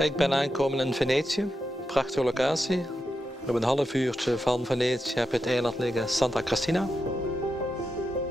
Ik ben aangekomen in Venetië. Prachtige locatie. Op een half uurtje van Venetië heb je het eiland liggen Santa Cristina.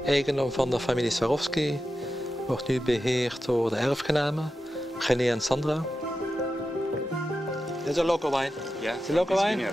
Eigendom van de familie Swarovski. Wordt nu beheerd door de erfgenamen, René en Sandra. Dit is een local wine. Ja, The local wine?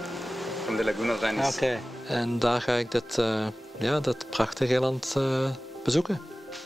From the Laguna Venice. Oké. En daar ga ik dit, eh, ja, dat prachtige eiland eh, bezoeken.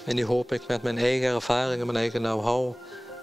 En nu hoop ik met mijn eigen ervaringen, mijn eigen know-how,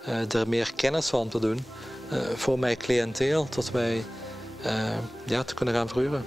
eh, er meer kennis van te doen voor mijn cliënteel, tot wij eh, ja, te kunnen gaan verhuren.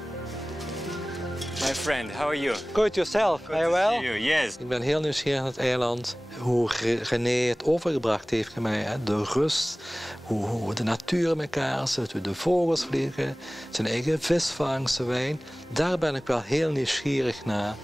My friend, how are you? Good yourself, Good to see you. Yes. Ik ben heel nieuwsgierig naar het eiland, hoe Re- René het overgebracht heeft aan mij. Hè? De rust, hoe, hoe de natuur in elkaar zit, hoe de vogels vliegen, zijn eigen visvangst, de wijn. Daar ben ik wel heel nieuwsgierig naar.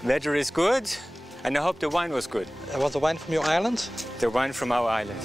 Weather is good, and I hope the wine was good. Was the wine from your island? The wine from our island.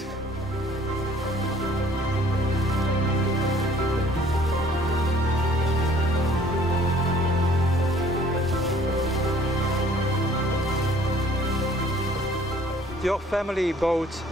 Your family bought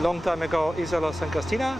long time ago Isola San Cristina.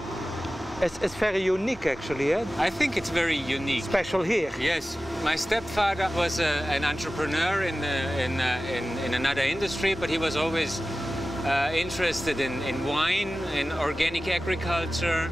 It's, it's very unique actually, eh? I think it's very unique. special here. Yes, my stepfather was uh, an entrepreneur in, uh, in, uh, in, in another industry, but he was always uh, interested in, in wine, in organic agriculture,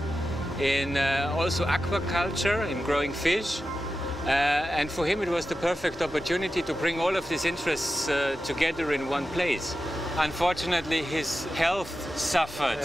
in uh, also aquaculture, in growing fish. Uh, and for him, it was the perfect opportunity to bring all of these interests uh, together in one place. Unfortunately, his health suffered.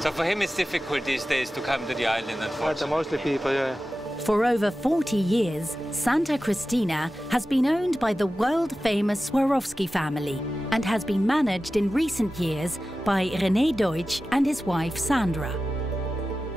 So for him, it's difficult these days to come to the island, unfortunately. mostly people, yeah. For over 40 years, Santa Cristina has been owned by the world famous Swarovski family and has been managed in recent years by René Deutsch and his wife Sandra.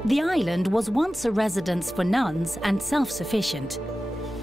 The island was once a residence for nuns and self sufficient.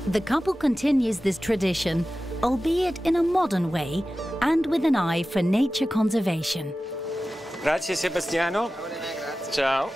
The couple continues this tradition, albeit in a modern way and with an eye for nature conservation. Grazie Sebastiano. Ciao.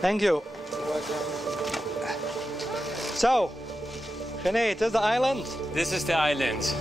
Thank you. So, René, it is the island. This is the island.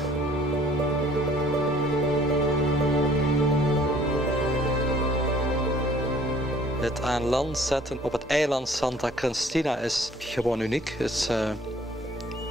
Het aan land zetten op het eiland Santa Cristina is gewoon uniek. Het is eh,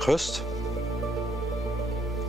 rust.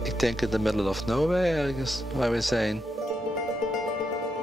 Ik denk in the middle of nowhere ergens waar we zijn.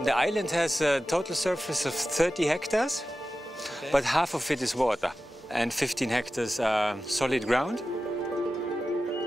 The island has a total surface of 30 hectares, but half of it is water, and 15 hectares are solid ground.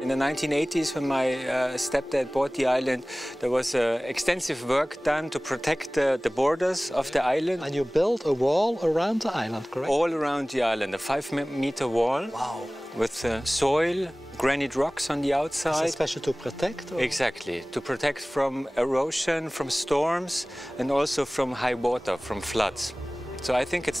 In the 1980s, when my uh, stepdad bought the island, there was uh, extensive work done to protect uh, the borders of the island. And you built a wall around the island, correct? all around the island, a five-meter wall Wow. With uh, soil, granite rocks on the outside. special to protect? or- Exactly, to protect from erosion, from storms, and also from high water, from floods. So I think it's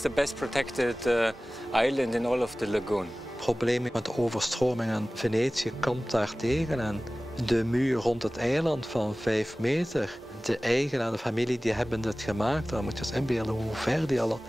the best protected uh, island in all of the lagoon. Problemen met de overstroming en Venetië komt daar tegen. En de muur rond het eiland van 5 meter. De eigenaar, de familie, die hebben dit gemaakt. Dan moet je eens inbeelden hoe ver die al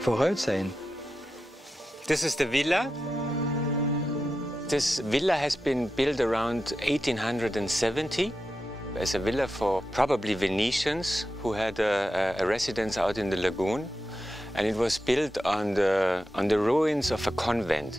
vooruit zijn. This is the villa. This villa has been built around 1870 as a villa for probably Venetians who had a, a, residence out in the lagoon. And it was built on the, on the ruins of a convent.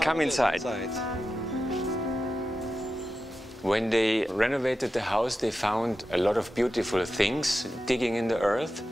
Come inside. When they renovated the house, they found a lot of beautiful things digging in the earth.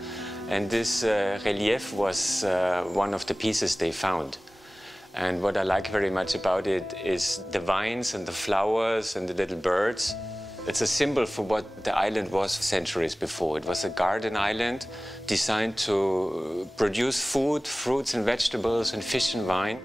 And this uh, relief was uh, one of the pieces they found. And what I like very much about it is the vines and the flowers and the little birds. It's a symbol for what the island was centuries before. It was a garden island designed to produce food, fruits and vegetables, and fish and wine.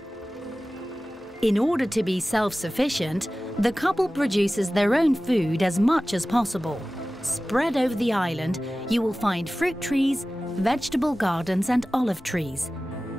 In order to be self sufficient, the couple produces their own food as much as possible. Spread over the island, you will find fruit trees, vegetable gardens, and olive trees.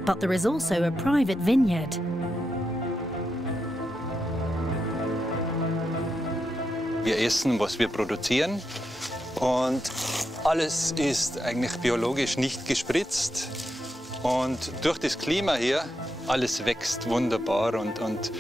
But there is also a private vineyard. Wir essen, was wir produzieren. Und alles ist eigentlich biologisch nicht gespritzt. Und durch das Klima hier, alles wächst wunderbar und, und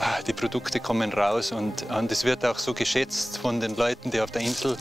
ah, die Produkte kommen raus. Und, und es wird auch so geschätzt von den Leuten, die auf der Insel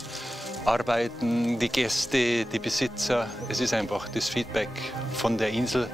arbeiten, die Gäste, die Besitzer. Es ist einfach das Feedback von der Insel.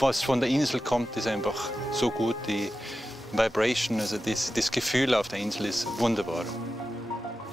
Was von der Insel kommt, ist einfach so gut. Die Vibration, also das, das Gefühl auf der Insel ist wunderbar.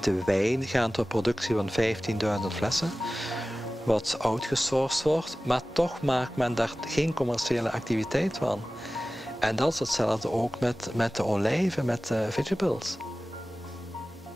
De wijn gaat door productie van 15.000 flessen, wat outgesourced wordt, maar toch maakt men daar geen commerciële activiteit van. En dat is hetzelfde ook met, met de olijven, met de vegetables.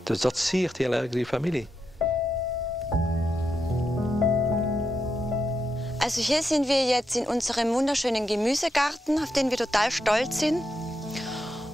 Dus dat siert heel erg die familie. Also hier sind wir jetzt in unserem wunderschönen Gemüsegarten, auf den wir total stolz sind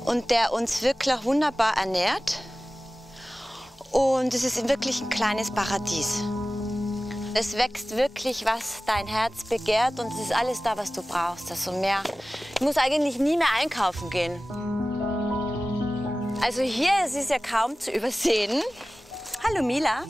und der uns wirklich wunderbar ernährt. Und es ist wirklich ein kleines Paradies. Es wächst wirklich, was dein Herz begehrt und es ist alles da, was du brauchst. Also mehr. Ich muss eigentlich nie mehr einkaufen gehen. Also hier, es ist ja kaum zu übersehen. Hallo Mila.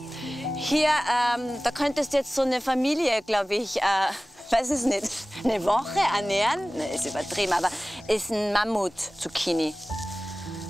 Hier, ähm, da könntest du jetzt so eine Familie, glaube ich, äh, weiß es nicht, eine Woche ernähren. Ne, ist übertrieben, aber ist ein Mammut-Zucchini.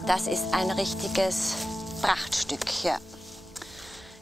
Das ist ein richtiges Prachtstück hier.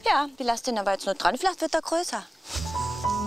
Ja, die lasst den aber jetzt nur dran. Vielleicht wird er größer.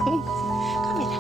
Hm. Komm, Mila.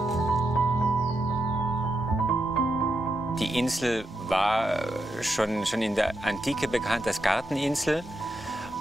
Die Insel war schon, schon in der Antike bekannt als Garteninsel.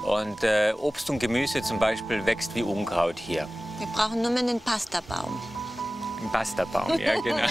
Und äh, Obst und Gemüse zum Beispiel wächst wie Unkraut hier. Wir brauchen nur mehr einen Pastabaum. Ein Pastabaum, ja genau.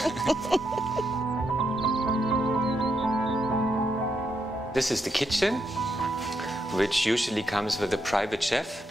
This is the kitchen, which usually comes with a private chef.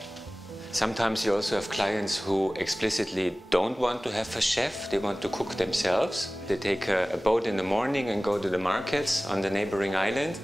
Sometimes you also have clients who explicitly don't want to have a chef, they want to cook themselves. They take a, a boat in the morning and go to the markets on the neighboring island,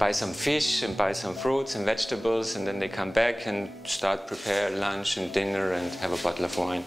buy some fish and buy some fruits and vegetables, and then they come back and start prepare lunch and dinner and have a bottle of wine.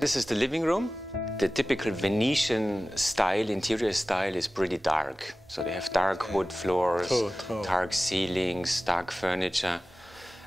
This is the living room. The typical Venetian style, interior style, is pretty dark. So they have dark wood floors, True, true. dark ceilings, dark furniture.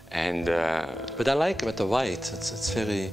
And uh, But I like it with the white. It's, it's very...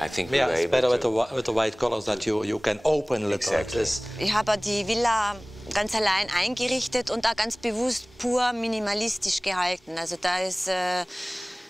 I think we Yeah, were it's better with the, with the white colors that you, you can open a little. Exactly. It's- Ich habe die Villa ganz allein eingerichtet und auch ganz bewusst pur minimalistisch gehalten. Also da ist äh,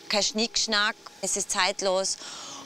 kein Schnickschnack, es ist zeitlos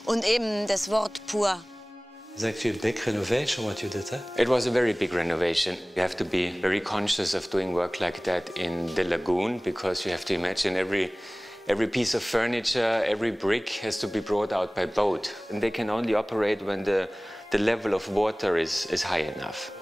und eben das Wort pur. It's actually a big renovation what you did, eh? It was a very big renovation. You have to be very conscious of doing work like that in the lagoon because you have to imagine every, every piece of furniture, every brick has to be brought out by boat. And they can only operate when the, the level of water is, is high enough.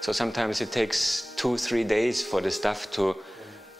So sometimes it takes two, three days for the stuff to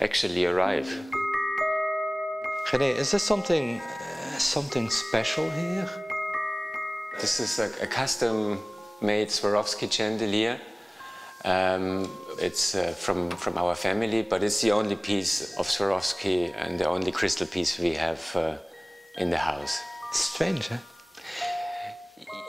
actually arrive. René, is this something, uh, something special here? This is a, a custom-made Swarovski chandelier. Um, it's uh, from, from our family, but it's the only piece of Swarovski and the only crystal piece we have uh, in the house. Strange, eh?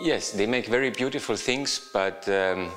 Yes, they make very beautiful things, but um,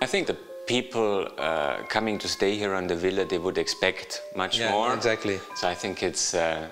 I think the people uh, coming to stay here on the villa, they would expect much Yeah, more. exactly. So I think it's, uh,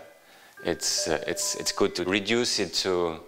it's, uh, it's, it's good to reduce it to,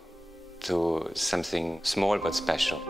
to something small but special.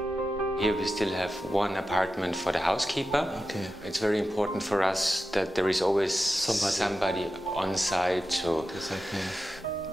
Here we still have one apartment for the housekeeper. Okay. It's very important for us that there is always Somebody. somebody on site to,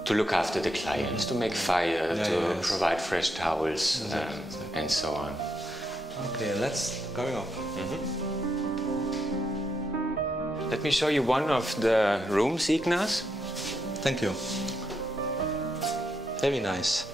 to look after the clients, to make fire, Yeah, to yes. provide fresh towels, Exactly, um, exactly. and so on. okay, let's going up. Let me show you one of the rooms, Ignace. Thank you. Very nice.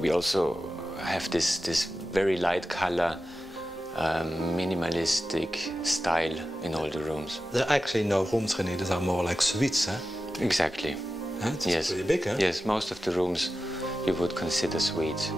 We also have this, this very light color, um, minimalistic style in all the rooms. There are actually no rooms, René. These are more like suites, eh? Exactly. Huh? It's yes. pretty big, eh? Yes, most of the rooms you would consider suites.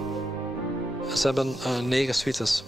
Ze hebben eh, negen suites.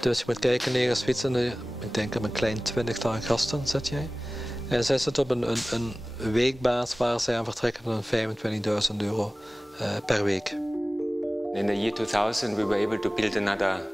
Dus je moet kijken, negen suites. En, eh, ik denk op een klein twintigtal gasten zit jij. En zij zitten op een, een, een weekbaas waar zij aan vertrekken van 25.000 euro eh, per week. In the year 2000, we were able to build another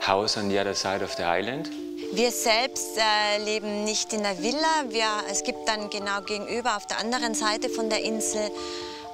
house on the other side of the island. Wir selbst äh, leben nicht in der Villa. Wir, es gibt dann genau gegenüber auf der anderen Seite von der Insel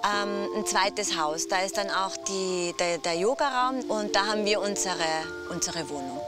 ähm, ein zweites Haus. Da ist dann auch die, der, der Yogaraum und da haben wir unsere, unsere Wohnung.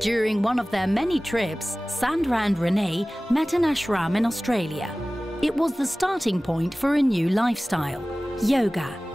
During one of their many trips, Sandra and Renee met an ashram in Australia. It was the starting point for a new lifestyle yoga.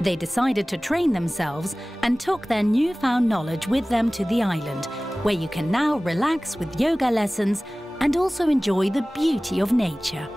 They decided to train themselves and took their newfound knowledge with them to the island, where you can now relax with yoga lessons and also enjoy the beauty of nature.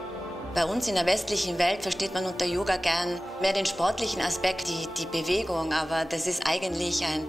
Bei uns in der westlichen Welt versteht man unter Yoga gern mehr den sportlichen Aspekt, die, die Bewegung, aber das ist eigentlich ein,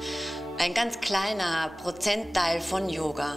ein ganz kleiner Prozentteil von Yoga.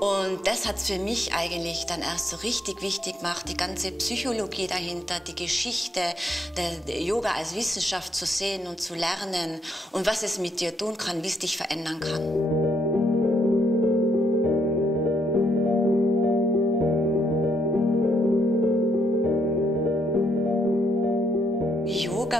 Und das hat es für mich eigentlich dann erst so richtig wichtig gemacht, die ganze Psychologie dahinter, die Geschichte der Yoga als Wissenschaft zu sehen und zu lernen und was es mit dir tun kann, wie es dich verändern kann.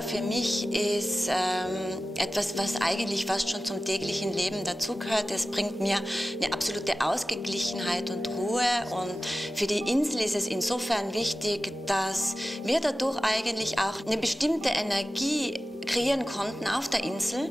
Für mich ist ähm, etwas, was eigentlich fast schon zum täglichen Leben dazugehört. Es bringt mir eine absolute Ausgeglichenheit und Ruhe. Und für die Insel ist es insofern wichtig, dass wir dadurch eigentlich auch eine bestimmte Energie kreieren konnten auf der Insel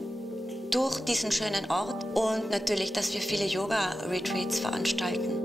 durch diesen schönen Ort und natürlich, dass wir viele Yoga-Retreats veranstalten.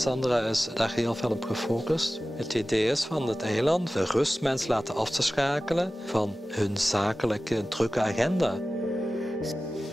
Sandra is daar heel veel op gefocust. Het idee is van het eiland rust mensen laten af te schakelen van hun zakelijke drukke agenda.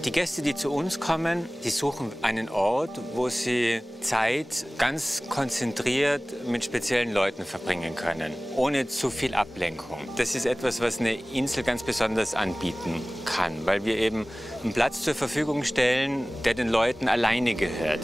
Die Gäste, die zu uns kommen, die suchen einen Ort, wo sie Zeit ganz konzentriert mit speziellen Leuten verbringen können, ohne zu viel Ablenkung. Das ist etwas, was eine Insel ganz besonders anbieten kann, weil wir eben einen Platz zur Verfügung stellen, der den Leuten alleine gehört.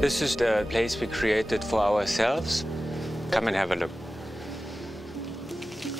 This is the place we created for ourselves. Come and have a look.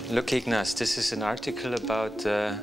Look, Ignace, this is an article about uh,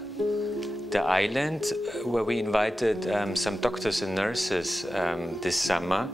the island uh, where we invited um, some doctors and nurses um, this summer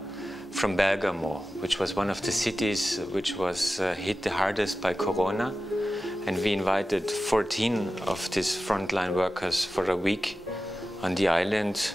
from Bergamo, which was one of the cities which was uh, hit the hardest by Corona. And we invited 14 of these frontline workers for a week on the island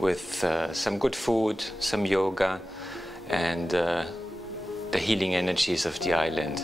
with uh, some good food, some yoga, and uh, the healing energies of the island.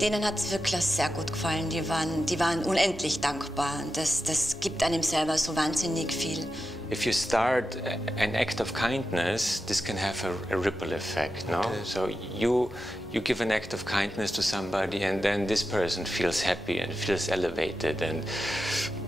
Denen hat es wirklich sehr gut gefallen. Die waren, die waren unendlich dankbar. Das, das gibt einem selber so wahnsinnig viel. If you start an act of kindness, this can have a, a ripple effect, no? Okay. So you you give an act of kindness to somebody, and then this person feels happy and feels elevated, and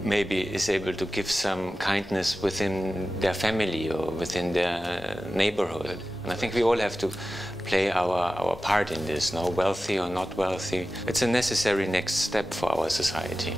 maybe is able to give some kindness within their family or within their neighborhood. And I think we all have to play our, our part in this, no? wealthy or not wealthy. It's a necessary next step for our society.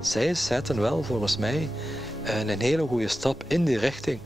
Zij zetten wel volgens mij eh, een hele goede stap in die richting,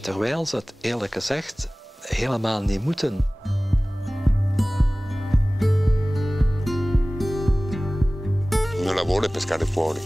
terwijl ze het eerlijk gezegd helemaal niet moeten. Pescare fuori.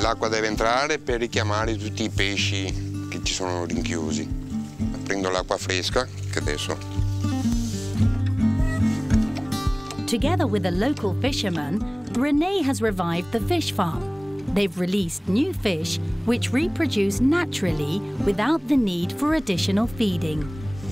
L'acqua deve entrare per richiamare tutti i pesci che ci sono rinchiusi. Prendo l'acqua fresca, che adesso... Together with a local fisherman, Renee has revived the fish farm. They've released new fish which reproduce naturally without the need for additional feeding.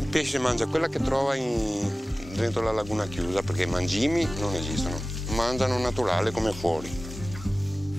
Il pesce mangia quella che trova in, dentro la laguna chiusa perché mangimi non esistono. Mangiano naturale come fuori.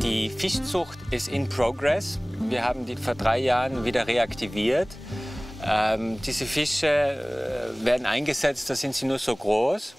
Die Fischzucht ist in progress. Wir haben die vor drei Jahren wieder reaktiviert. Ähm, diese Fische äh, werden eingesetzt, da sind sie nur so groß.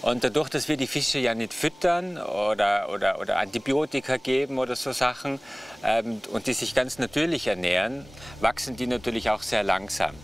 Und dadurch, dass wir die Fische ja nicht füttern oder, oder, oder Antibiotika geben oder so Sachen ähm, und die sich ganz natürlich ernähren, wachsen die natürlich auch sehr langsam.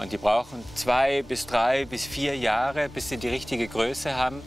Und die brauchen zwei bis drei bis vier Jahre, bis sie die richtige Größe haben.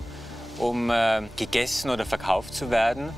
Um äh, gegessen oder verkauft zu werden.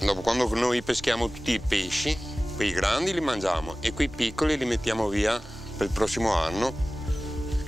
Dopo quando noi peschiamo tutti i pesci, quei grandi li mangiamo e quei piccoli li mettiamo via per il prossimo anno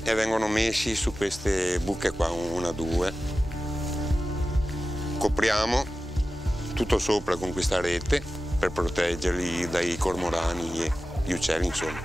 e vengono messi su queste buche qua, una, due. Copriamo tutto sopra con questa rete per proteggerli dai cormorani e gli uccelli, insomma,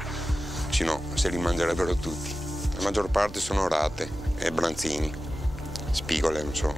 se no se li mangerebbero tutti. La maggior parte sono rate e branzini, spigole, non so.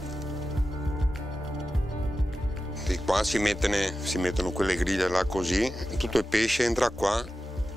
E qua si, mettene, si mettono quelle griglie là così, tutto il pesce entra qua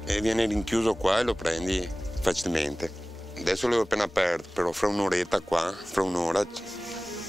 e viene rinchiuso qua e lo prendi facilmente. Adesso le ho appena aperte, però fra un'oretta qua, fra un'ora,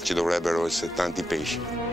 ci dovrebbero essere tanti pesci.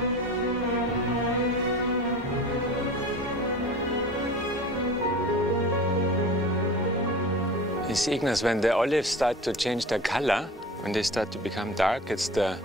Ignace, when the olives start to change their color, when they start to become dark, it's the,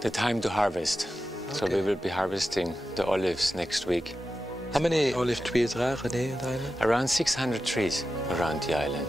the time to harvest. So we will be harvesting the olives next week. How many olive trees are there in the island? Around 600 trees around the island.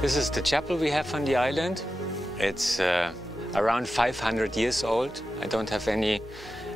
This is the chapel we have on the island. It's uh, around 500 years old. I don't have any,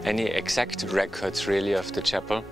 any exact records really of the chapel,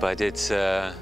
but it's, uh,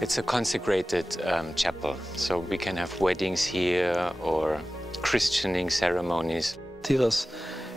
it's a consecrated um, chapel. So we can have weddings here or christening ceremonies. Hier is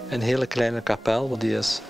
een hele kleine kapel, want die is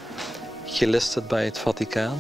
gelisterd bij het Vaticaan.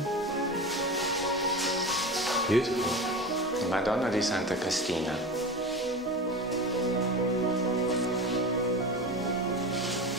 Beautiful. Madonna di Santa Cristina.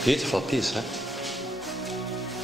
Beautiful piece, hè?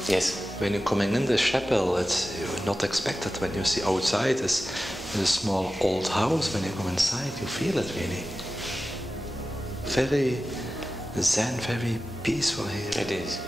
Yes. When you're coming in the chapel, it's not expected. When you see outside, it's a small old house. When you come inside, you feel it really. Very zen, very peaceful here. It is.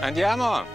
Andiamo!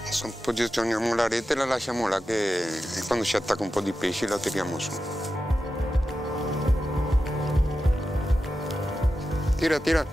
Adesso posizioniamo la rete e la lasciamo là che quando si attacca un po' di pesci la tiriamo su. Tira, tira.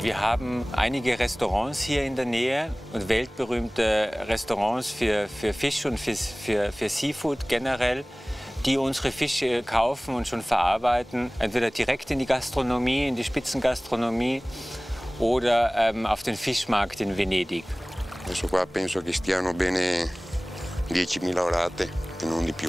Wir haben einige Restaurants hier in der Nähe und weltberühmte Restaurants für, für Fisch und für, für, für Seafood generell, die unsere Fische kaufen und schon verarbeiten, entweder direkt in die Gastronomie, in die Spitzengastronomie oder ähm, auf den Fischmarkt in Venedig. Adesso qua penso che stiano bene 10.000 orate e non di più.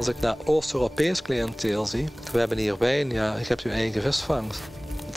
Als ik naar Oost-Europees cliënteel zie, we hebben hier wijn, ja, je hebt je eigen visvangst.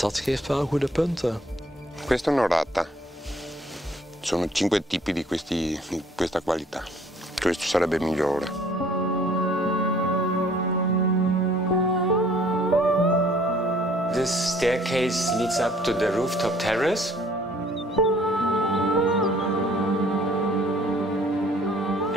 Dat geeft wel goede punten. Questa è un'orata. Sono cinque tipi di, questi- di questa qualità. Questo sarebbe migliore. This staircase leads up to the rooftop terrace.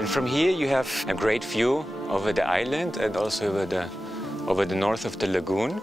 And from here you have a great view over the island and also over the, over the north of the lagoon.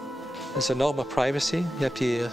Er is enorme privacy. Je hebt hier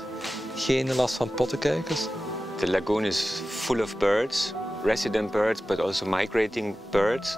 geen last van pottenkijkers. The lagoon is full of birds, resident birds, but also migrating birds.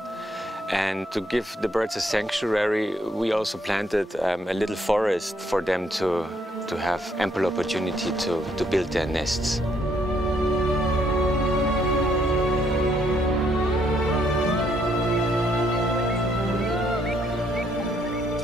And to give the birds a sanctuary, we also planted um, a little forest for them to, to have ample opportunity to, to build their nests.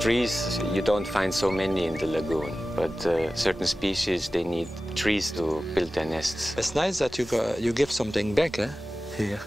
Trees, you don't find so many in the lagoon, but uh, certain species, they need trees to build their nests. It's nice that you, go, you give something back eh, here.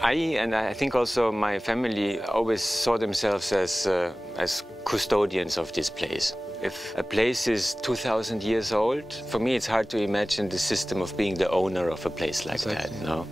I and I think also my family always saw themselves as uh, as custodians of this place. If a place is 2,000 years old, for me it's hard to imagine the system of being the owner of a place like Exactly. that. No,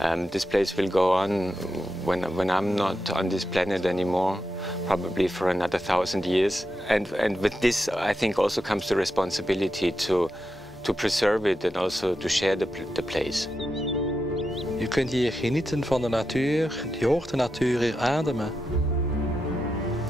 um, this place will go on when when I'm not on this planet anymore, probably for another thousand years. And and with this, I think also comes the responsibility to to preserve it and also to share the, the place. Je kunt hier genieten van de natuur. Je hoort de natuur hier ademen.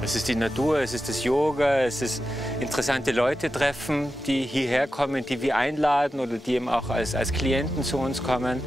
Es ist die Natur, es ist das Yoga, es ist interessante Leute treffen, die hierher kommen, die wir einladen oder die eben auch als, als Klienten zu uns kommen.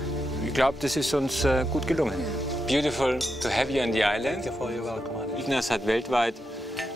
Ich glaube, das ist uns äh, gut gelungen. Beautiful to have you on the island. Ignas hat weltweit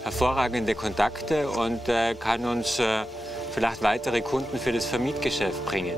hervorragende Kontakte und äh, kann uns äh, vielleicht weitere Kunden für das Vermietgeschäft bringen.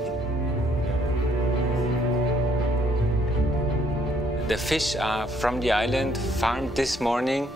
The fish are from the island, farmed this morning,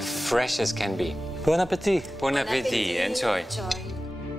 fresh as can be. Bon appetit. Bon appetit, enjoy.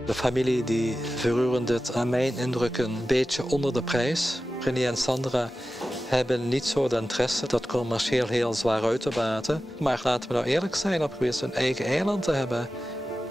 De familie die verhuren dit aan mijn indruk een beetje onder de prijs. René en Sandra hebben niet zo de interesse dat commercieel heel zwaar uit te baten. Maar laten we nou eerlijk zijn, op geweest een eigen eiland te hebben.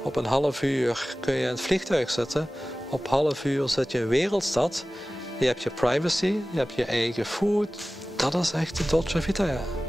Op een half uur kun je het vliegtuig zitten. Op half uur zit je een wereldstad. Je hebt je privacy, je hebt je eigen food. Dat is echt de Dolce Vita. ja.